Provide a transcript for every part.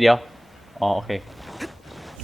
เดี๋ยว อ๋อโอเค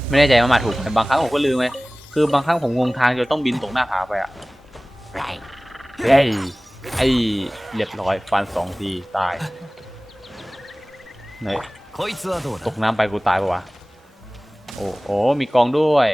ไม่แน่ใจว่ามาถูกแต่บางครั้งผมก็ลืมไงคือบางครั้งผมงงทางจนต้องบินตรงหน้าผาไปอะเฮ้ยไอ้เรียบร้อยฟันสองทีตายไหนตกน้ำไปกูตายปะวะ โอ้โหมีกองด้วย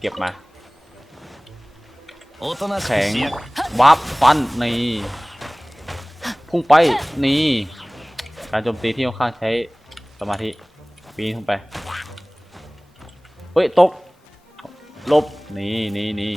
เก็บมาแข็งวับฟันนี่พุ่งไปนี่ การโจมตีที่ค่อนข้างใช้ สมาธิปีนขึ้นไปเฮ้ยตกหลบนี่นี่นี่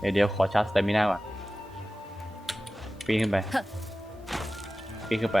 เดี๋ยวเดี๋ยวขอชาร์จสเตมิน่าก่อนปีนขึ้นไปปีนขึ้นไป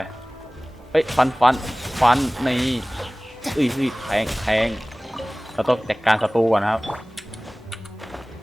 เฮ้ยฟันฟันฟันนี่อุ้ยอุ้ยแทงแทงเราต้องจัดการศัตรูก่อนนะครับ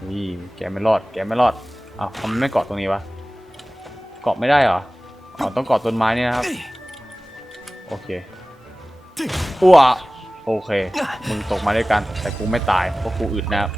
นี่แกไม่รอด แกไม่รอดอ้าวทำไมไม่เกาะตรงนี้วะเกาะไม่ได้เหรออ๋อต้องเกาะต้นไม้นี่นะครับโอเค อ้วโอเค มึงตกมาด้วยกัน แต่กูไม่ตาย เพราะกูอึดนะครับ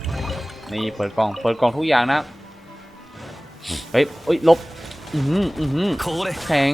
นี่เปิดกล่อง เปิดกล่องทุกอย่างนะ เฮ้ยเฮ้ยลบ อืมอืมแข็ง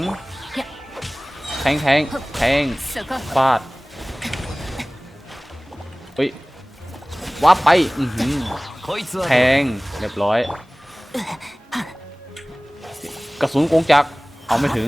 แทงแทงแทงฟาด เฮ้ยวัาไป อืมแทงเรียบร้อย กระสุนกงจัก เอาไม่ถึง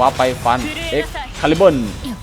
วัาไปฟัน เอ็กคาลิเบิล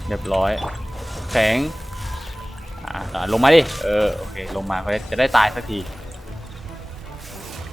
เรียบร้อย ข็งอ่าอ่าลงมาดิ เออ โอเค ลงมาเขาจะได้ตายสักที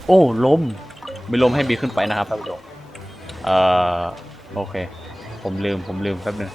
โอ้ลมไม่ลมให้บีขึ้นไปนะครับท่านผู้ชมเอ่อ โอเค ผมลืม ผมลืมแป๊บนึง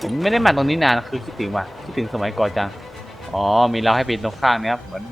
ผมไม่ได้มาตรงนี้นานคือคิดถึงว่ะคิดถึงสมัยก่อนจัง อ๋อ มีเราให้ปีนตรงข้างเนี้ยครับ เหมือน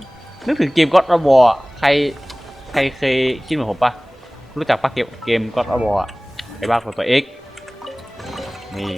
นึกถึงเกมก็อดระวอใคร ใครเคยคิดเหมือนผมปะรู้จักปะเกมเกมก็อดระวอไอ้บ้าตัวตัวเอ็กนี่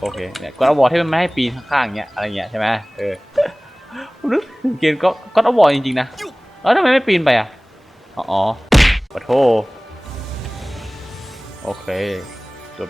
โอเคเนี่ยก็อดระวอที่มันไม่ให้ปีนข้างๆเงี้ยอะไรเงี้ยใช่ไหมเออนึกถึงเกมก็ก็อดระวอจริงๆนะแล้วทำไมไม่ปีนไปอะอ๋ออขอโทษโอเคจบ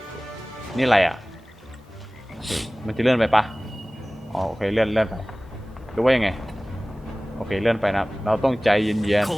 นี่อะไรอะ มันจะเลื่อนไปปะอ๋อโอเคเลื่อนเลื่อนไปหรือว่ายังไง โอเคเลื่อนไปนะเราต้องใจเย็นๆ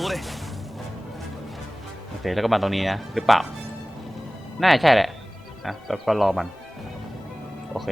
โอเคแล้วก็มาตรงนี้นะหรือเปล่าน่าจะใช่แหละนะแล้วก็รอมัน โอเค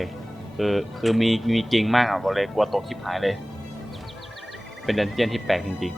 คือคือมีมีเก่งมากอะบอกเลยกลัวตกชิบหายเลย เป็นดันเจียนที่แปลกจริง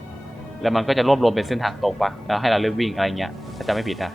ๆ แล้วมันก็จะรวบรวมเป็นเส้นทางตรงปะแล้วให้เราเลือกวิ่งอะไรเงี้ยถ้าจำไม่ผิดนะ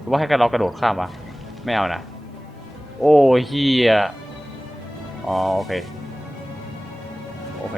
หรือว่าให้เรากระโดดข้ามวะไม่เอานะโอ้เฮียอ๋อโอเคโอเค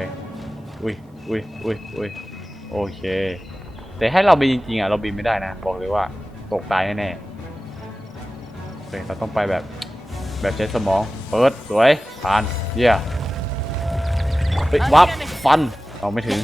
อุ้ยอุ้ยอุ้ยอุ้ยโอเค แต่ให้เราบินจริงๆอะเราบินไม่ได้นะ บอกเลยว่าตกตายแน่ๆ เราต้องไปแบบแบบใช้สมอง เปิด สวย ผ่าน เยี่ยเฮ้วับฟัน เอาไม่ถึง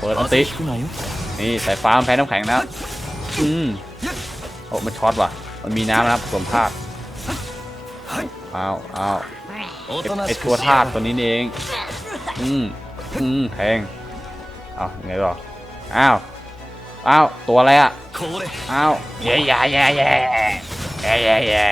เปิดอันตินี่สายฟ้าแพ้น้ำแข็งนะ อืมโอ้มันช็อตว่ะ มันมีน้ำนะครับสวมธาตุอ้าวอ้าวไอตัวธาตุตัวนี้เอง อืมอืมแทงเอาไงก่ออ้าว อ้าว ตัวอะไรอะ อ้าวแย่แย่แย่แย่ แย่แย่แย่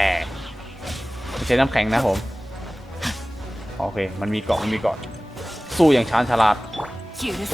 ใช้น้ำแข็งนะผม โอเค มันมีเกาะมันมีเกาะ สู้อย่างชาญฉลาด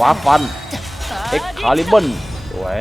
ว้าฟัน เอ็กคาลิเบิลสวย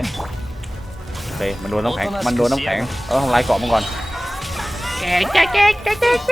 โอเคมันโดนน้ำแข็ง มันโดนน้ำแข็งเออทำลายเกาะมันก่อนแกจะแกจะแกจ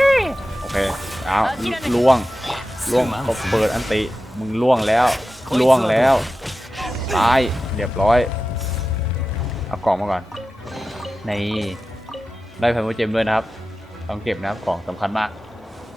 โอเคเอาล่วงล่วงเขาเปิดอันติ มึงล่วงแล้ว ล่วงแล้ว ตาย เรียบร้อย เอากล่องมาก่อน ใน ได้ไฟโมเจมด้วยนะครับต้องเก็บนะครับของสำคัญมาก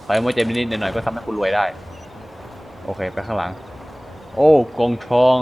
ไฟโมเจมนิดๆหน่อยๆก็ทำให้คุณรวยได้ โอเค ไปข้างหลัง โอ้กองทอง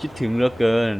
คิดถึงเหลือเกิน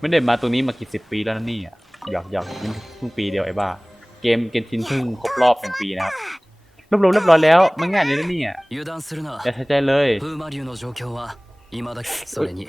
ไม่ได้มาตรงนี้มากี่สิบปีแล้วนะนี่อะหยากหยอกเพิ่งปีเดียวไอ้บ้า เกมเกนชินเพิ่งครบรอบหนึ่งปีนะครับรวบรวมเรียบร้อยแล้วไม่ง่ายเลยนะนี่ยอย่าใใจเลย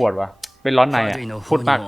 ปวดวะเป็นร้อนในอะพูดมาก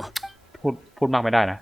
พูดพูดมากไม่ได้นะ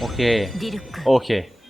โอเค ディルック โอเค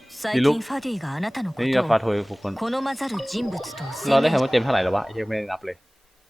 最ディルック近ファディがあなたのこ นี่ と เราฟา を โทยทุกคน 好まざる人物と เราได้ 宣 เห็น 言 ว่าเจมส์เท่าไหร่แล้ววะยังไม่ได้นับเลย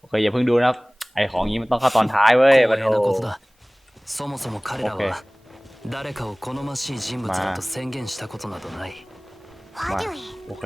โอเคอย่าเพิ่งดูนะครับ ไอของนี้มันต้องเข้าตอนท้ายเว้ย 光 ปะ 栄 โท なことだそもそも彼ら オッケーは誰かを好ましい人物だと宣言したことなどない มาโอเค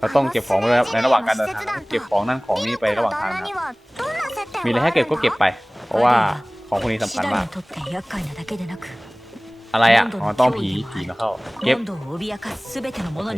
เราต้องเก็บของไว้นะครับในระหว่างการเดินทางเราต้องเก็บของนั่นของนี้ไประหว่างทางนะครับมีอะไรให้เก็บก็เก็บไป เพราะว่าของพวกนี้สำ シ คัญ ダ มา に ก อะไรอะอ๋อต้องผีผีมาเข้าเก็บ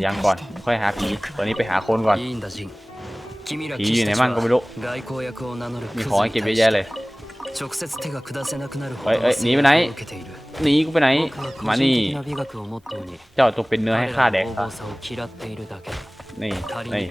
ยังก่อน ค่อยหาผีตอนนี้ไปหาคนก่อนผีอยู่ไหนมั่งก็ไม่รู้มีของให้เก็บเยอะแยะเลยเฮ้ยเฮ้ยหนีไปไหนหนีกูไปไหนมานี่เจ้าจงเป็นเนื้อให้ข้าแดกนี่นี่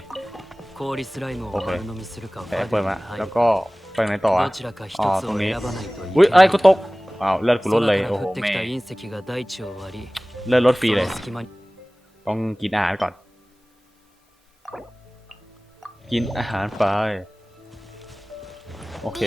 โอเคเปิดมาแล้วก็ไปไหนต่ออ๋อตรงนี้อุ้ยอะไรกูตก อ้าวเลือดกูลดเลยโอ้โหแม่เลือดลดฟรีเลย ต้องกินอาหารก่อน กินอาหารไปโอเค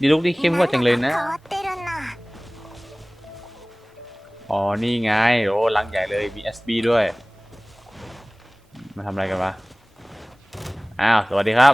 ดีลูกนี่เข้มกว่าจังเลยนะอ๋อ นี่ไง โอ้ลังใหญ่เลย VSB ด้วย มาทำอะไรกันวะ อ้าว สวัสดีครับ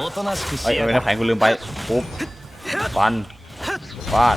เอ้ยไม่ได้แผงกูลืมไป ปุ๊บฟัน ฟาด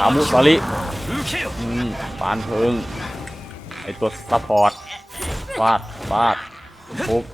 อามุสลิอืปานเพิง ไอตัวซัพพอร์ต ฟาด ฟาดปุ๊บ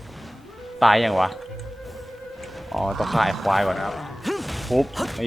ตายยังวะ อ๋อ ต้องฆ่าไอควายก่อนครับปุ๊บไอ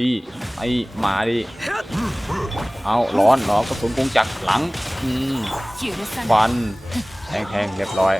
ไอหมาดิ เอาร้อนร้อนกระสุนกงจักหลัง อืมฟัน แทงแทงเรียบร้อย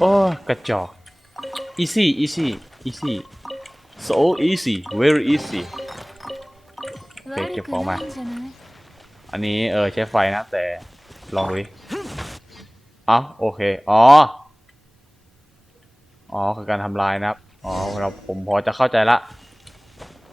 โอ้ กระจอก easy easy easy so easy very easy เคเก็บของมา อันนี้เออใช้ไฟนะแต่ลองดูดิเอ้าโอเค อ๋อ อ๋อคือการทำลายนะครับ อ๋อเราผมพอจะเข้าใจละ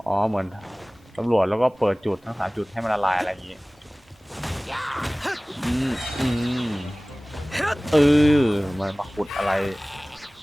อ๋อเหมือนตำรวจแล้วก็เปิดจุดทั้งสามจุดให้มันละลายอะไรอย่างงี้ อืมอืมเออมันมาขุดอะไร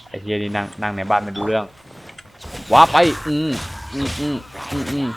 ไอ้เฮียนี่นั่งนั่งในบ้านไม่ดูเรื่องว้าไป อืม อืมอืมอืมอืม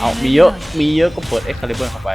เอามีเยอะ มีเยอะก็เปิดเอ็กซ์คาลิเบอร์เข้าไป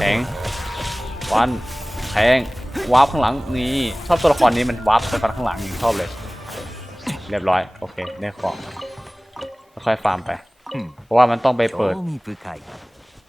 แทงวันแทงวาร์ปข้างหลังนี่ชอบตัวละครนี้มันวาร์ปไปข้างหลังชอบเลย เรียบร้อย โอเค ได้ของค่อยฟาร์มไป เพราะว่ามันต้องไปเปิด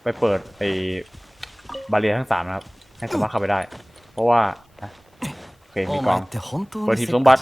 ไปเปิดไอบาเรียทั้งสามนะครับ ให้สามารถเข้าไปได้ เพราะว่าโอเคมีกองเปิดทีมสมบัติ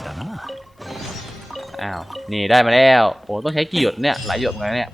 อ้าว นี่ได้มาแล้ว โอ้ต้องใช้กี่หยดเนี่ย หลายหยดเหมือนกันเนี่ย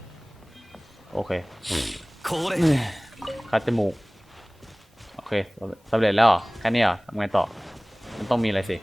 โอเคคัดจมูก โอเคสำเร็จแล้วแค่นี้เหรอทำไงต่อ มันต้องมีอะไรสิ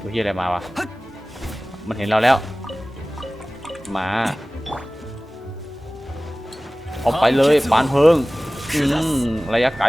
ดูที่อะไรมาวะ มันเห็นเราแล้ว มาเอาไปเลยปานเพิงอืมระยะไกล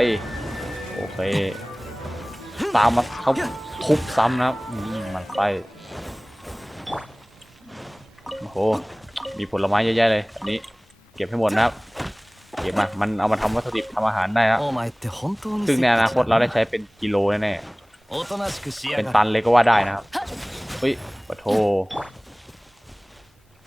โอเค ตามมาเขาทุบซ้ำนะครับมันไป โอ้โห มีผลไม้เยอะแยะเลย นี่ เก็บให้หมดนะครับ เก็บมา มันเอามาทำวัตถุดิบทำอาหารได้แล้วซึ่งในอนาคตเราได้ใช้เป็นกิโลแน่ๆเป็นตันเลยก็ว่าได้นะครับ เฮ้ยปะโท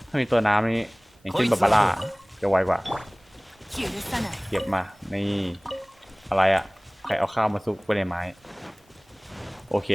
ถ้ามีตัวน้ำนี่อย่างขึ้นบาบาร่าจะไวกว่า เก็บมา นี่ อะไรอะ่ะ ใครเอาข้าวมาซุกไว้ในไม้ โอเค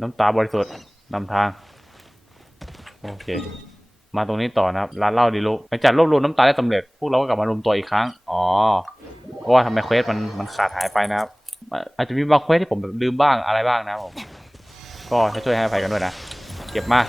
น้ำตาบริสุทธิ์นำทาง โอเค มาตรงนี้ต่อนะครับร้านเหล้าดีลุกหลังจากรวบรวมน้ำตาได้สำเร็จพวกเราก็กลับมารวมตัวอีกครั้งอ๋อเพราะว่าทำไมเควสมันมันขาดหายไปนะครับอาจจะมีบางเควสที่ผมแบบลืมบ้างอะไรบ้างนะผมก็ช่วยให้อภัยกันด้วยนะเก็บมา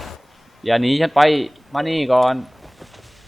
อย่าหนีฉันไปมานี่ก่อน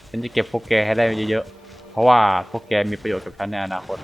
ฉันจะเก็บพวกแกให้ได้เยอะๆเพราะว่าพวกแกมีประโยชน์กับฉันในอนาคต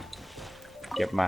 เก็บมา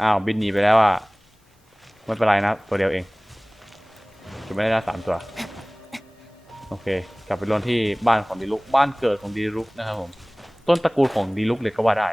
อ้าวบินหนีไปแล้วอะไม่เป็นไรนะตัวเดียวเองเก็บไม่ได้ล้วสามตัว โอเค กลับไปรวนที่บ้านของดีลุกบ้านเกิดของดีลุกนะครับผม ต้นตระกูลของดีลุกเลยก็ว่าได้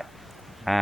อ่า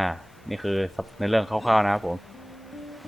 นี่คือในเรื่องคร่าวๆนะครับผม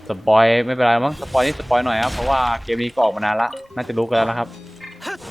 สปอยไม่เป็นไรมั้ง สปอยนี่สปอยหน่อยครับ เพราะว่าเกมนี้ก็ออกมานานละ น่าจะรู้กันแล้วนะครับ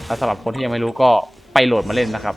ถ้าสำหรับคนที่ยังไม่รู้ก็ไปโหลดมาเล่นนะครับ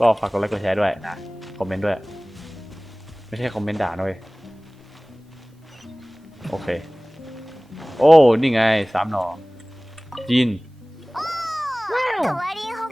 ก็ฝากกดไลค์กดแชร์ด้วยนะ คอมเมนต์ด้วย ไม่ใช่คอมเมนต์ด่านะเว้ย โอเค โอ้ นี่ไงสามหนอจีน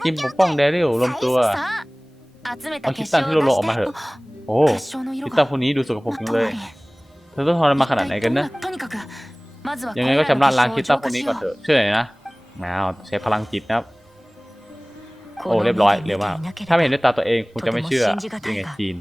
ทีมปกป้องเดริลรวมตัวเอาคิดตันที่โลโลออกมาเถอะ โอ้คิดตันคนนี้ดูสกปรกจังเลย เธอต้องทรมาขนาดไหนกันนะ ยังไงก็ชำระล้างคิดตันคนนี้ก่อนเถอะเชื่อหน่อยนะอาวใช้พลังจิตนะครับ โอ้เรียบร้อยเร็วมาก ถ้าไม่เห็นด้วยตาตัวเองคุณจะไม่เชื่อยังไงจีน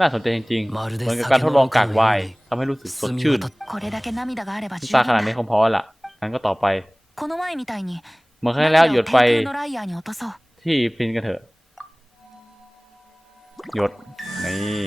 น่าสนใจจริงๆ เหมือนกับการทดลองกากวายทำให้รู้สึกสดชื่นตาขนาดนี้คงพอละงั้นก็ต่อไป เมื่อครั้งแล้วหยดไปที่พินกันเถอะ หยด นี่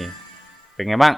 เป็นไงบ้าง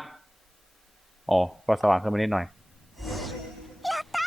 อ๋อ ก็สว่างขึ้นมานิดหน่อย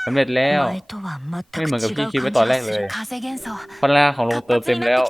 สำเร็จแล้ว ไม่เหมือนกับที่คิดไว้ตอนแรกเลยพลังของลงเติมเต็มแล้ว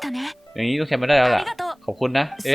อย่างนี้ต้องใช้ม่ได้แล้วล่ะ ขอบคุณนะ เอ๊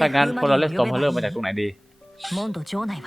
ถ้างั้นคนเราเล่นตอมพาร์เลอร์มาจากตรงไหนดี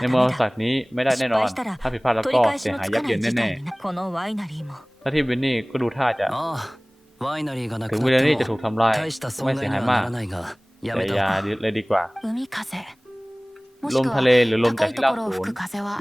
ในเมืองสัตว์นี้ไม่ได้แน่นอน ถ้าผิดพลาดแล้วก็เสียหายยับเยินแน่ๆ ถ้าที่วินนี่ก็ดูท่าจะถึงวินนี่จะถูกทำลายไม่เสียหายมากแต่ยาเลยดีกว่า ลมทะเลหรือลมจากที่ลาบสูน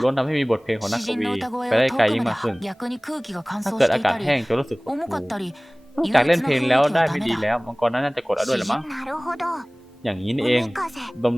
ล้วนทำให้มีบทเพลงของนักกวีไปได้ไกลยิ่งมากขึ้น ถ้าเกิดอากาศแห้งจะรู้สึกหดหู่จากเล่นเพลงแล้วได้ไม่ดีแล้วมังกรอนน่าจะกดอาด้วยหรือมั้งอย่างนี้นี่เองลม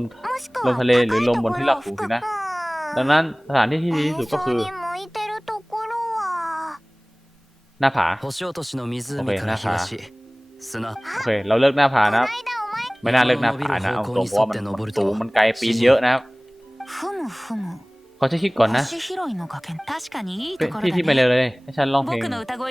ลมทะเลหรือลมบนที่ลาบสูงสินะ ดังนั้นสถานที่ที่ดีที่สุดก็คือ หน้าผาโอเคหน้าผาโอเคเราเลิกหน้าผานะไม่น่าเลิกหน้าผานะเอาตรงเพราะว่ามันสูงมันไกลปีนเยอะนะครับเขาจะคิดก่อนนะเป็นที่ที่ไปเร็วเลยให้ฉันร้องเพลง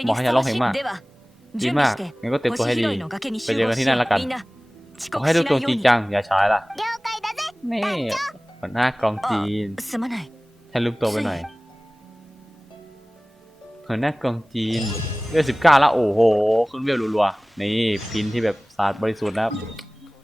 บอกให้ฉันร้องเพลงมากดีมากงั้นก็เต็มตัวให้ดีไปเจอกันที่นั่นละกันขอให้ดูตัวจริงจังอย่าช้าล่ะนี่หหน้ากองจีนฉันลืมตัวไปหน่อย หัวหน้ากองจีนเวลสิบเก้าแล้วโอ้โหขึ้นเวลรัวๆนี่พินที่แบบสะอาดบริสุทธิ์นะครับ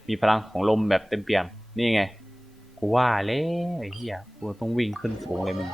มีพลังของลมแบบเต็มเปี่ยมนี่ไง กูว่าแล้วไอ้เหี้ยกูต้องวิ่งขึ้นสูงเลยมึง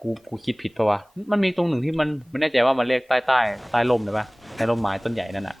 กูกูคิดผิดปะวะมันมีตรงหนึ่งที่มันไม่แน่ใจว่ามันเรียกใต้ใต้ใต้ร่มเลยปะใต้ร่มไม้ต้นใหญ่นั่นอะ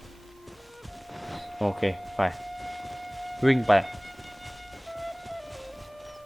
โอเคไป วิ่งไป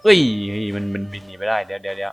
เอ้ยเฮ้ยมันมันบินหนีไม่ได้เดี๋ยวเดี๋ยวเดี๋ยว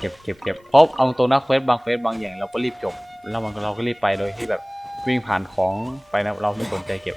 เก็บเก็บเก็บเพราะเอาตรงนะเควสบางเควสบางอย่างเราก็รีบจบ แล้วมันเราก็รีบไปโดยที่แบบวิ่งผ่านของไปนะเราไม่สนใจเก็บ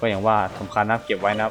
ก็อย่างว่าสำคัญนะเก็บไว้นะ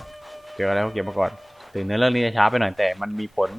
เก็บอะไรก็เก็บมาก่อน ถึงเนื้อเรื่องนี้จะช้าไปหน่อยแต่มันมีผล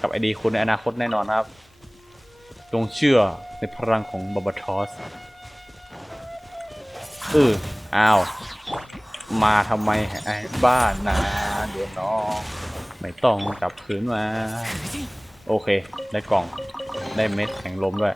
กับไอดีคุณในอนาคตแน่นอนนะครับ จงเชื่อในพลังของบาบาทอสเอออ้าว มาทำไมไอ้บ้านนะเดี๋ยวน้อง ไม่ต้องกลับคืนมา โอเค ได้กล่อง ได้เม็ดแข็งลมด้วย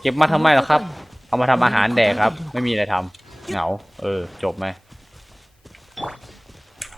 เก็บมาทำไมล่ะครับ เอามาทำอาหารแดกครับ ไม่มีอะไรทำเหงา เออ จบไหม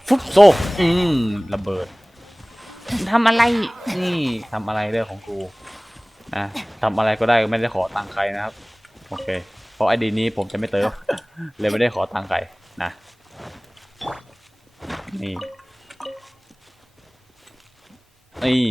ฟุบโซ อืม ระเบิดทำอะไร นี่ทำอะไรเรื่องของกูนะทำอะไรก็ได้ไม่ได้ขอตังค์ใครนะครับ โอเค เพราะไอดีนี้ผมจะไม่เติม เลยไม่ได้ขอตังค์ใครนะ นี่ นี่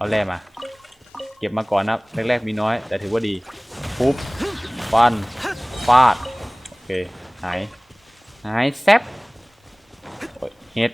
เอาแร่มา เก็บมาก่อนนะแรกๆมีน้อย แต่ถือว่าดีปุ๊บฟันฟาด โอเค หาย หายแซบเฮ็ด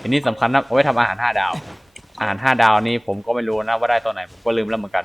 อันนี้สำคัญนะเอาไว้ทำอาหารห้าดาว อาหารห้าดาวนี่ผมก็ไม่รู้นะว่าได้ตอนไหน ผมก็ลืมแล้วเหมือนกัน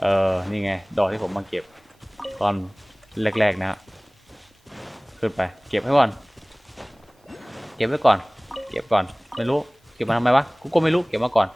เออ นี่ไง ดอกที่ผมมาเก็บ ตอนแรกๆนะครับขึ้นไป เก็บให้ก่อน เก็บไว้ก่อน เก็บก่อน ไม่รู้ เก็บมาทำไมวะ กูก็ไม่รู้ เก็บมาก่อน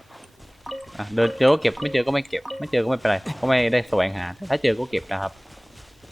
อะเดินเจอก็เก็บไม่เจอก็ไม่เก็บ ไม่เจอก็ไม่เป็นไรก็ไม่ได้แสวงหา ถ้าเจอก็เก็บนะครับ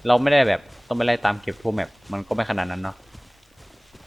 เราไม่ได้แบบต้องไปไล่ตามเก็บทั่วแมพมันก็ไม่ขนาดนั้นเนาะ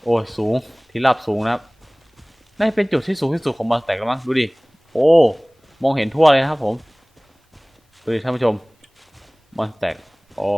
โอ้สูงที่ราบสูงนะครับน่เป็นจุดที่สูงที่สุดของมอนสเตกแล้วมั้งดูดิโอ้มองเห็นทั่วเลยครับผมดูดิท่านผู้ชมมอนสเตกโอ้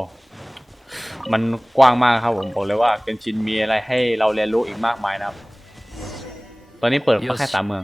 มันกว้างมากครับผมบอกเลยว่าเป็นชินมีอะไรให้เราเรียนรู้อีกมากมายนะครับ ตอนนี้เปิดแค่สามเมือง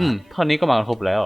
อืมเท่านี้ก็มาครบแล้ว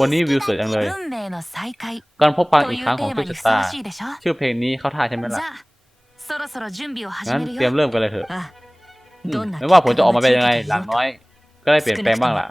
วันนี้วิวสวยจังเลย การพบปะอีกครั้งของตุ๊ชะตา ชื่อเพลงนี้เขาถ่ายใช่ไหมล่ะ งั้นเตรียมเริ่มกันเลยเถอะไม่ว่าผลจะออกมาเป็นยังไง หลังน้อย ก็ได้เปลี่ยนแปลงบ้างล่ะ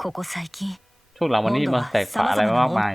ช่วงหลังวันนี้มันแตกฝาอะไรมากมาย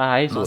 ท้ายสุด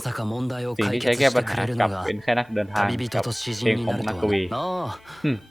สิ่งที่ใช้แก้ปัญหากับเป็นแค่นักเดินทางกับเพลงของนักกวี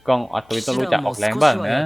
กองอัศวินต้องรู้จักออกแรงบ้างนะ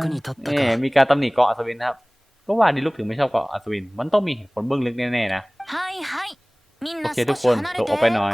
นี่มีการตำหนิกองอัศวินครับ ก็ว่าดีลูกถึงไม่ชอบกับอัศวิน มันต้องมีเหตุผลเบื้องลึกแน่ๆนะ โอเคทุกคนตกออกไปหน่อย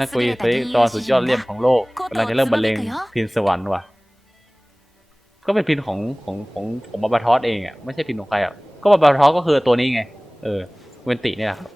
นักกุยไปตอนสุดยอดเลี่ยมของโลกกำลังจะเริ่มบรรเลงพินสวรรค์ว่ะ ก็เป็นพินของของของของบาบาทอสเองอะ ไม่ใช่พินของใครอะ ก็บาบาทอสก็คือตัวนี้ไง เออ เวนติเนี่ยแหละครับ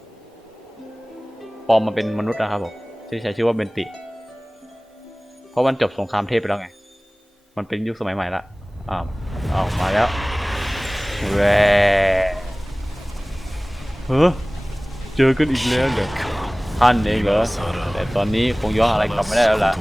ปลอมมาเป็นมนุษย์นะครับผมใช้ชื่อว่าเบนติ เพราะมันจบสงครามเทพไปแล้วไง มันเป็นยุคสมัยใหม่ละอ้าวอ้าวมาแล้ว แหวเฮ้อเจอกันอีกแล้วเหรอท่านเองเหรอ แต่ตอนนี้คงย้อนอะไรกลับไม่ได้แล้วล่ะ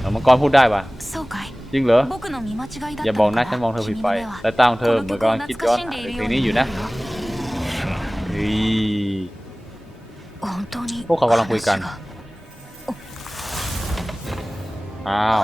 เอามังกรพูดได้ปะจริงเหรอ อย่าบอกนะฉันมองเธอผิดไปสายตาของเธอเหมือนกำลังคิดย้อนหาสิ่งนี้อยู่นะพวกเขากำลังคุยกัน อ้าว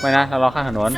ไม่นะเรารอข้างถนน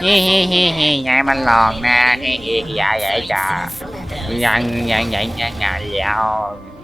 เฮ้เฮ้เฮ้เฮ้ยายมันหลอกนะเฮ้เฮ้ยายยายจ๋ายังยังยังยังยังแล้ว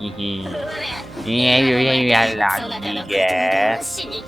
ฮิฮิยายอยู่ยายยายหลอกนี่แก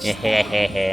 เฮ้เฮ้เฮ้เฮ้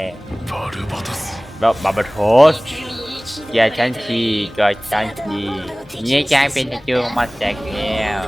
แบบบาบาโทสอย่าฉันทีก็ฉันทีเนี่ยยายเป็นจูงมาแจกแล้ว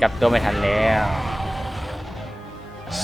จับตัวไม่ทันแล้ว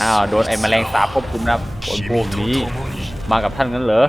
อ้าวโดนไอ้แมลงสาบควบคุมนะคนพวกนี้มากับท่านงั้นเหรอ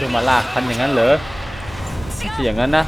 ช่วยมาลากพันอย่างนั้นเหรอที่อย่างนั้นนะ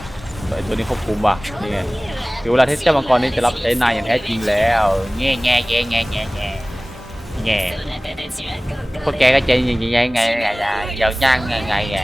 ไอตัวนี้ควบคุมว่ะนี่ไงถึงเวลาที่เจ้ามังกรนี้จะรับใช้นายอย่างแท้จริงแล้วแง่แง่แง่แง่แง่แง่แง่พวกแกก็ใจเย็นๆไงไงไงยาวย่างไงไงไง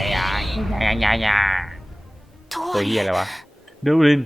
ไงไงไงตัวเฮียอะไรวะดูลิน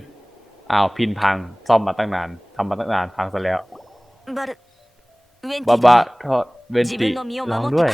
อ้าวพินพังซ่อมมาตั้งนานทำมาตั้งนานพังซะแล้วบ้าบ้าทอดเวนติลองด้วย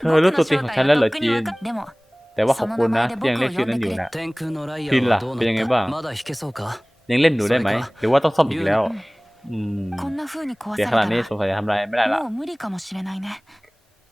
เธอรู้ตัวจริงของฉันแล้วเหรอจีน แต่ว่าขอบคุณนะที่ยังเล่นคืนนั้นอยู่นะพินล่ะ เป็นยังไงบ้าง ยังเล่นหนูได้ไหม หรือว่าต้องซ่อมอีกแล้ว อืมเดี๋ยวขนาดนี้สงสัยจะทำอะไรไม่ได้ละ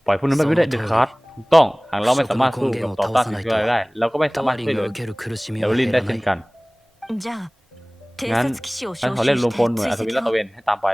ปล่อยพวกนั้นไปไม่ได้เด็ดขาดถูกต้อง หากเราไม่สามารถสู้กับต่อต้านสิ่งใดได้เราก็ไม่สามารถช่วยเหลือเดวลินได้เช่นกันงั้นงั้นขอเล่นลงพลหน่วยอัศวินลาตะเวนให้ตามไป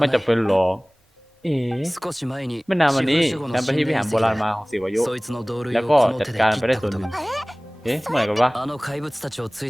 ไม่จะเป็นหรอ เอ๋ไม่นานวันนี้ฉันไปที่วิหารโบราณมาของศิวายุ แล้วก็จัดการไปได้ส่วนหนึ่เอ๊ะเหมืกันวะ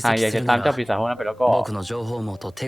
ใช่อยากจะตามเจ้าปีศาจพวกนั้นไปแล้วก็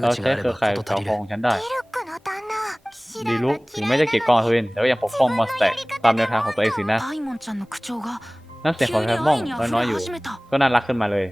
เราใช้เครือข่ายเสาของฉันได้ ดีลุกถึงไม่จะเกลียดกองเทวินแต่ก็ยังปกป้องมอสแตกตามแนวทางของตัวเองสินะน้ำเสียงของแพมมองน้อยๆอยู่ ก็น่ารักขึ้นมาเลย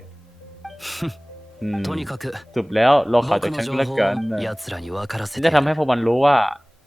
จบแล้วเราขอจากฉันแล้วกันจะทำให้พวกมันรู้ว่า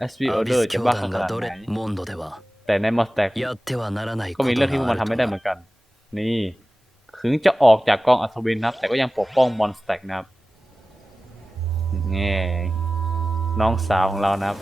SP Order จะบ้าขนาดไหนแต่ในมอสแตกก็มีเรื่องที่พวกมันทำไม่ได้เหมือนกัน นี่ถึงจะออกจากกองอัศวินนะแต่ก็ยังปกป้องมอนสแต็กนะครับนี่น้องสาวของเรานะครับ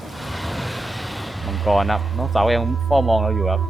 มังกรนะครับ น้องสาวยังเฝ้ามองเราอยู่ครับ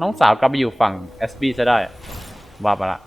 น้องสาวกลับไปอยู่ฝั่ง SB ซะได้ว่าไปละ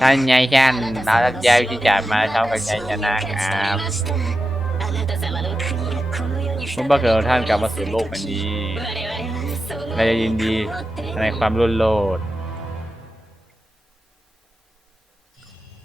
ท่านยายชันเรารับใจที่จะมาเช่ากัใชัยชนะครับ คุณบังเกิดท่านกลับมาสู่โลกใบนี้เราจะยินดีในความรุ่นโลด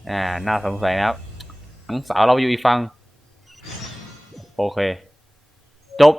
อ่า น่าสงสัยนะครับน้องสาวเราอยู่อีฟัง โอเค จบ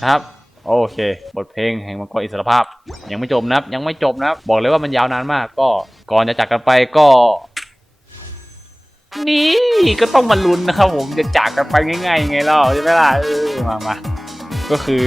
นะครับ โอเค บทเพลงแห่งมังกรอิสรภาพ ยังไม่จบนะครับ ยังไม่จบนะครับ บอกเลยว่ามันยาวนานมาก ก็ก่อนจะจากกันไปก็ นี่ก็ต้องมาลุ้นนะครับผมจะจากกันไปง่ายๆยังไงเล่าใช่ไหมล่ะเออมามาก็คือ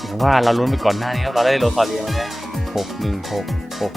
อย่างว่าเราลุ้นไปก่อนหน้านี้ครับเราได้โรซาเลียมาเนี่ยหกหนึ่งหกหก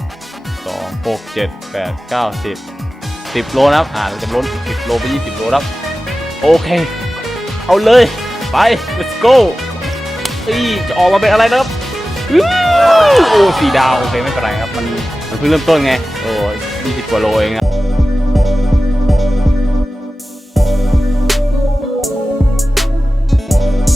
สองหกเจ็ดแปดเก้าสิบสิบโลนะครับอ่าเราจะลดสิบโลไปยี่สิบโลครับโอเค เอาเลยไป let's go อีจะออกมาเป็นอะไรนะครับโอ้สี่ดาวโอเคไม่เป็นไรครับมันมันเพิ่งเริ่มต้นไงโอ้ยี่สิบกว่าโลเองครับ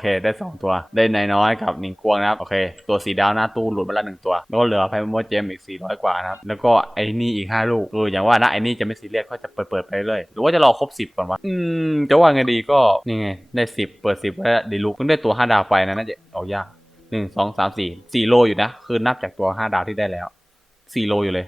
เค ได้สองตัว ได้นายน้อยกับหนิงกวงนะครับ โอเค ตัวสีดาวหน้าตู้หลุดมาละหนึ่งตัว แล้วก็เหลือไพมอเจมอีก 400 กว่านะครับ แล้วก็ไอ้นี่อีก 5 ลูกเอออย่างว่านะไอ้นี่จะไม่ซีเรียสก็จะเปิดเปิดไปเรื่อยหรือว่าจะรอครบ 10 ก่อนวะ อืม จะว่าไงดีก็นี่ไง ได้ 10 เปิด 10แล้วดีลูกเพิ่งได้ตัว 5 ดาวไปนะน่าจะออกยากหนึ่งสองสามสี่สี่โลอยู่นะ คือนับจากตัว5ดาวที่ได้แล้ว4โลอยู่เลย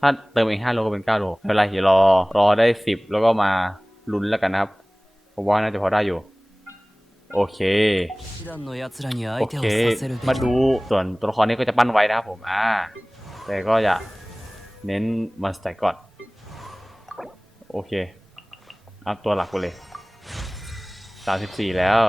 ถ้าเติมอีก5โลก็เป็น9โลไม่เป็นไรเดี๋ยวรอรอได้10แล้วก็มาลุ้นแล้วกันนะครับผมว่าน่าจะพอได้อยู่ โอเค โอเค มาดูส่วนตัวละครนี้ก็จะปั้นไว้นะครับผม อ่า แต่ก็อย่าเน้นมันสแต็กก่อน โอเค อัพตัวหลักไปเลยสามสิบสี่แล้ว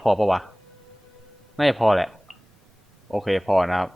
พอปะวะ น่าจะพอแหละ โอเคพอนะครับ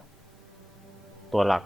ตัวหลัก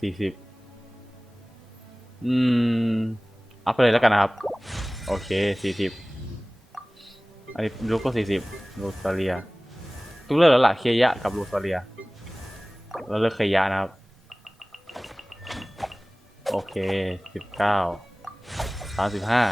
สี่สิบอืม อัพไปเลยแล้วกันนะครับ โอเคสี่สิบ อันนี้ลูกก็สี่สิบลูซาเลียต้งเลือกแล้วล่ะเคยะกับลูซาเลียเราเลือกเคยะนะครับ โอเคสิบเก้าสามสิบห้า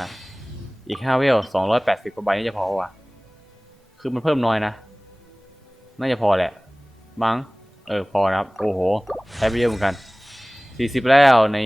อีกห้าเวลสองร้อยแปดสิบกว่าใบนี่จะพอวะคือมันเพิ่มน้อยนะ น่าจะพอแหละมั้งเออพอนะครับ โอ้โหใช้ไปเยอะเหมือนกันสี่สิบแล้วใน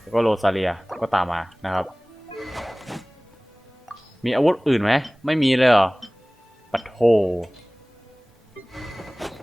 แล้วก็โรซาเลียก็ตามมานะครับ มีอาวุธอื่นไหม ไม่มีเลยเหรอ ปัดโถ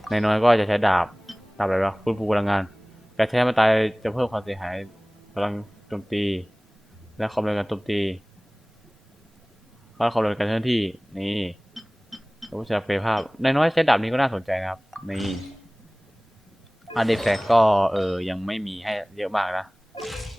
ในน้อยก็จะใช้ดาบ ดาบอะไรวะฟื้นฟูพลังงาน การใช้มาตายจะเพิ่มความเสียหายพลังโจมตี และความเร็วการโจมตีเพราะความเร็วการเคลื่อนที่ นี่อาวุธจากเพลภาพ ในน้อยใช้ดาบนี้ก็น่าสนใจนะครับ นี่อาร์เดแฟกก็เออยังไม่มีให้เยอะมากนะ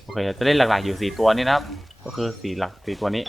โอเคจะเล่นหลักๆอยู่สี่ตัวนี้นะครับ ก็คือสี่หลักสี่ตัวนี้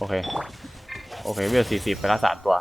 โอเค โอเคเวลสี่สิบไปละสามตัว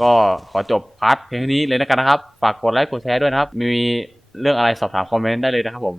ก็ขอจบพาร์ทเพียงเท่านี้เลยนะกันนะครับ ฝากกดไลค์กดแชร์ด้วยนะครับ มีเรื่องอะไรสอบถามคอมเมนต์ได้เลยนะครับผม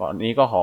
ก่อนนี้ก็ขอ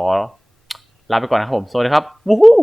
ลาไปก่อนนะครับผมสวัสดีครับวู้ฮู้